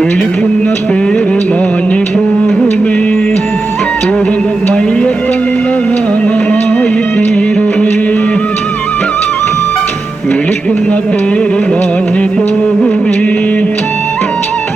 വിളിക്കുന്ന പേര് മാഞ്ഞു പോകുമേ. മയ്യത്തന്ന നാമമായി തീരുമേ. വിളിക്കുന്ന പേര് മാഞ്ഞു പോകുമേ.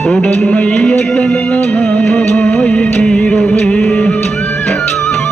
ഉടൻ മയ്യത്തന്ന നാമമായി തീരുമേ.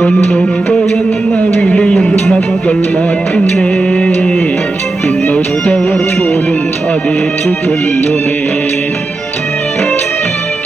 ഒന്നുപ്പയെന്ന വിളിയും മകൾ മാറ്റുന്നേ. ഇന്നൊറ്റവർ പോലും അതേറ്റു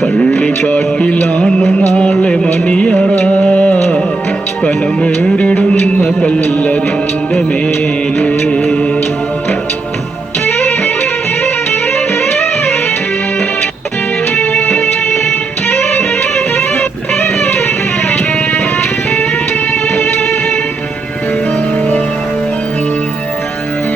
ചൊല്ലുമേ പള്ളിക്കാട്ടിലാണ് നാളെ മണിയറ കനമേറിടുന്ന കല്ലറിന്റെ മേലെ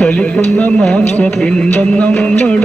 ചലിക്കുന്ന മാംസപിണ്ഡം നമ്മൾ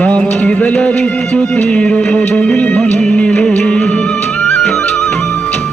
നാം ചിതലരിച്ചു തീരുമൊടുവിൽ മണ്ണിലെ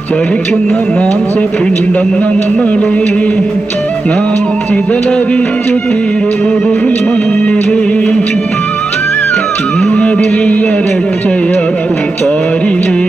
ചലിക്കുന്ന മാംസപിണ്ഡം നമ്മളെ നാം ചിതലരിച്ചു തീരുമൊടുവിൽ മണ്ണിലെ ഇന്നതില്ല രക്ഷയാർക്കും പാരിലേ.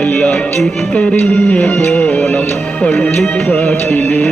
എല്ലാം ഇട്ടെറിഞ്ഞ് പോണം പള്ളിക്കാട്ടിലേ.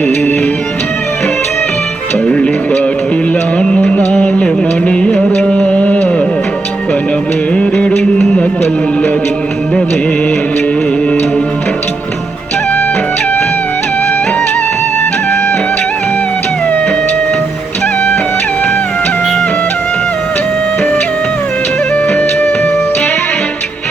കല്ലതിന്റെ മേലെ.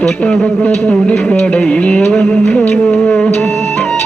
തൊട്ടടുത്ത തുണിക്കടയിൽ വന്നു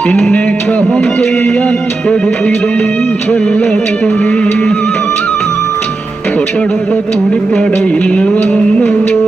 പിന്നെ കഹം ചെയ്യാൻ കൊടുത്തിടും വെള്ളത്തുണി തൊട്ടടുത്ത തുണിക്കടയിൽ വന്നുവോ?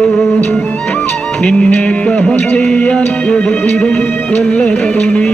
നിന്നെ കഹം ചെയ്യാൻ കൊടുത്തിടും വെള്ളത്തുണി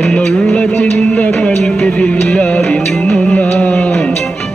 എന്നുള്ള ചിന്ത കൽപ്പിതില്ലാതിന്നു നാം.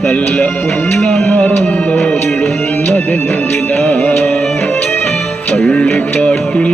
നല്ല ഉണ്ണ ഉന്നമറന്നോടിടുന്നതെന്തിനാ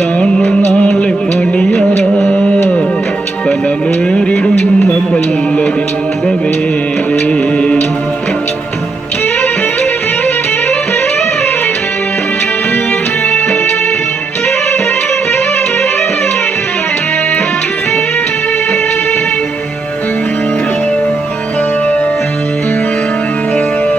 പള്ളിക്കാട്ടിലാണ് നാളെ പണിയറ. കനമേറിടുന്ന പല്ലതിന്റെ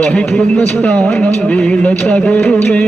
വഹിക്കുന്ന സ്ഥാനം വീണ തകരുമേ.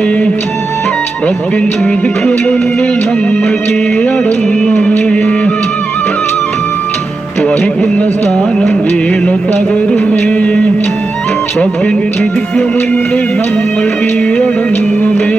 റബ്ബിൻ വിധിക്കു മുന്നിൽ നമ്മൾ കീഴടങ്ങുമേ വഹിക്കുന്ന സ്ഥാനം വീണു തകരുമേ. റബ്ബിൻ വിധിക്ക് മുന്നിൽ നമ്മൾ കീഴടങ്ങുമേ.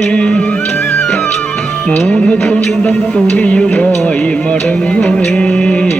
മൂന്ന് തുണ്ടം തുണിയുമായി മടങ്ങുമേ.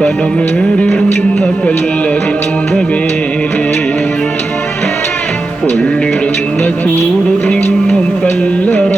കനമേറിടുന്ന കല്ലതിന്റെ മേലെ. പൊള്ളിടുന്ന ചൂട് തിങ്ങും കല്ലറ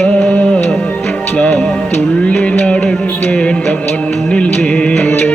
നാം തുള്ളി നടക്കേണ്ട മണ്ണിൽ നേരെ.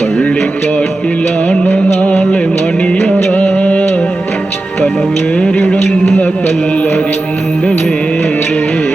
പള്ളിക്കാട്ടിലാണ് നാളെ മണിയറ കനവേറിടുന്ന കല്ലറിന്റെ വേരെ